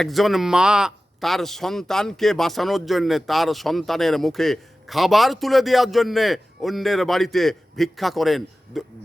একজন মা তার সন্তানকে বাঁচানোর জন্যে, তার সন্তানের মুখে খাবার তুলে দেওয়ার জন্যে অন্যের বাড়িতে ভিক্ষা করেন।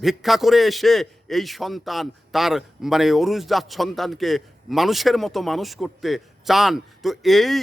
ভিক্ষা করে এসে এই সন্তান তার মানে অরুজদার সন্তানকে মানুষের মতো মানুষ করতে চান। তো এই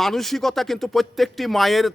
মানসিকতা কিন্তু প্রত্যেকটি মায়ের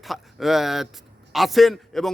আছেন এবং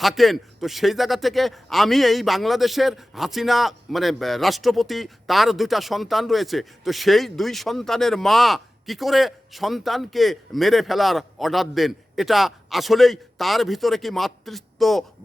থাকেন। তো সেই জায়গা থেকে আমি এই বাংলাদেশের হাসিনা মানে রাষ্ট্রপতি, তার দুটা সন্তান রয়েছে। তো সেই দুই সন্তানের মা কি করে সন্তানকে মেরে ফেলার অর্ডার দেন, এটা আসলেই তার ভিতরে কি মাতৃত্ব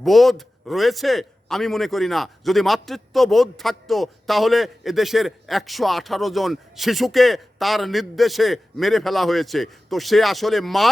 বোধ রয়েছে? আমি মনে করি না। যদি মাতৃত্ব বোধ থাকতো, তাহলে এদেশের একশো আঠারো জন শিশুকে তার নির্দেশে মেরে ফেলা হয়েছে। তো সে আসলে মা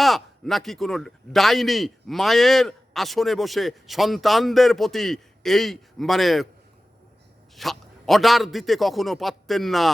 নাকি কোনো ডাইনি, মায়ের আসনে বসে সন্তানদের প্রতি এই মানে অর্ডার দিতে কখনো পারতেন না।